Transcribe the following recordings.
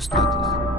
хвастатись.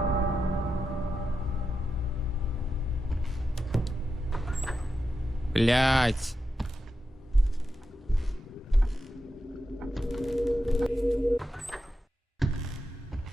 Блять.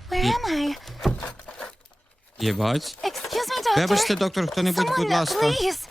Where am I? Єбать. Excuse me, doctor. Вибачте, доктор, хто-небудь, будь ласка. please.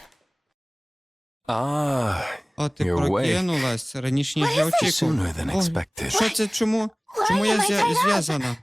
Ah, О, ти прокинулась раніше, ніж я What is it? очікував. Що це чому? Чому я зв'язана?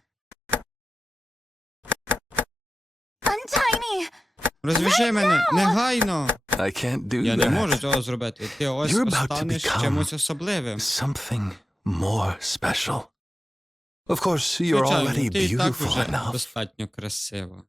Розв'яжи мене, негайно! I can't do Я не that. можу цього зробити. Ти ось You're about to станеш become чимось особливим. Something more special. Of course, you're Звичайно, already ти і так beautiful уже enough. достатньо красива.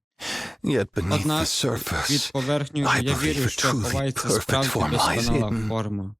Yet beneath the Однак surface, під поверхнею I я believe вірю, a що truly ховається perfect справді form lies досконала форма.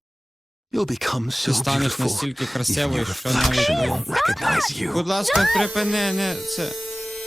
you'll become Ти so станеш beautiful. настільки Even красивою, your що навіть reflection ви- won't recognize you. Будь ласка, припини, не це.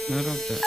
Не роби.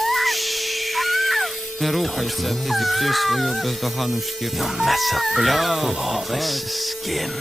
Не рухайся, ти зіпсуєш свою бездоганну шкіру. You'll mess up Бля, that flawless бать. skin.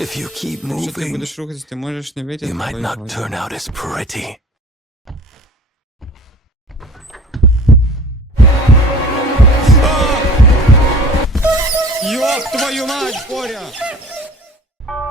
If you keep Якщо ти moving, будеш рухатись, ти можеш не вийти you з might такої not згоди. turn out as pretty. Йоп, твою мать, Боря!